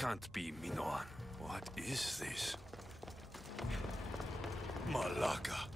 can't be Minoan. What is this? Malaka.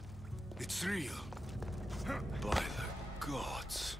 It's real. By the gods.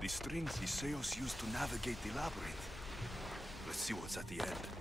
The strings Theseus used to navigate the labyrinth. Let's see what's at the end.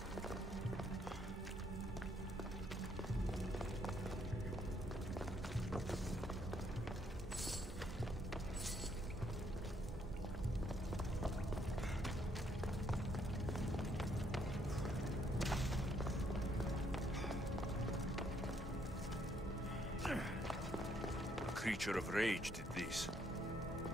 Creature of rage did this.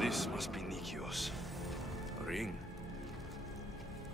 This must be Nikios. A ring.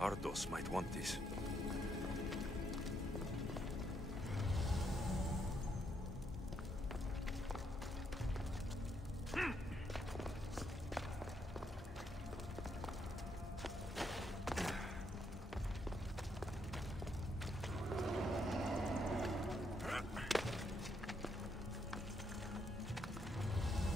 Ardos might want this.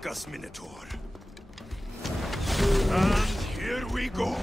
The Malakas Minotaur. And here we go.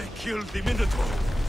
I killed the Minotaur.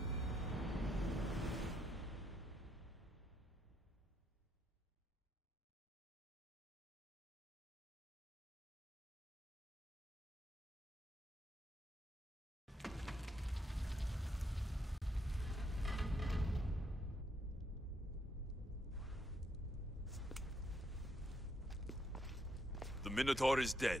Is dead.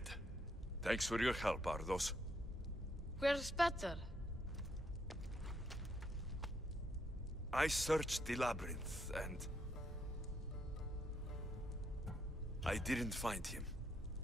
Thanks for your help, Ardos. Where's Pater? I searched the labyrinth, and... I didn't find him.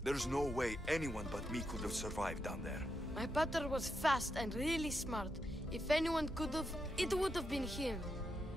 There's no way anyone but me could have survived down there. My Pater was fast and really smart. If anyone could have, it would have been him.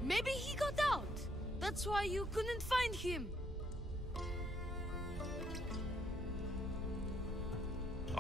Maybe he got out. That's why you couldn't find him.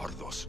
Ardos.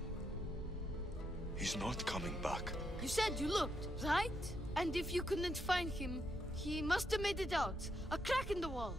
He's not coming back. You said you looked, right? And if you couldn't find him, he must have made it out. A crack in the wall.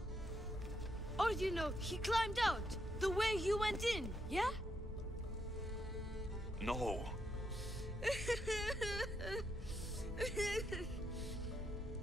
Or, you know, he climbed out, the way you went in, yeah? No.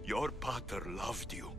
Your pater loved you.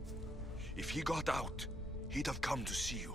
If he got out, he'd have come to see you.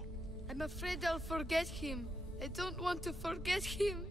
I'm afraid I'll forget him. I don't want to forget him.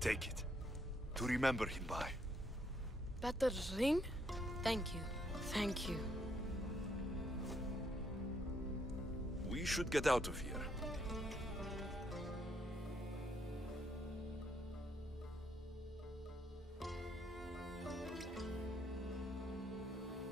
Take it. To remember him by. Better ring? Thank you. Thank you. We should get out of here.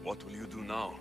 What will you do now?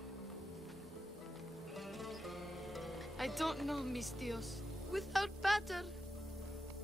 I don't know, Misthios. Without Pater,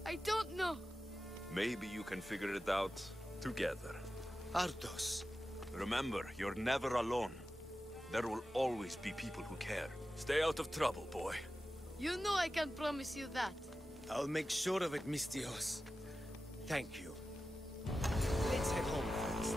I don't know. Maybe you can figure it out together. Ardos. Remember, you're never alone. There will always be people who care. Stay out of trouble, boy. You know I can promise you that. I'll make sure of it, Misthios. Thank you. Let's head home first.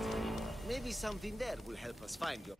Maybe something there will help us find your...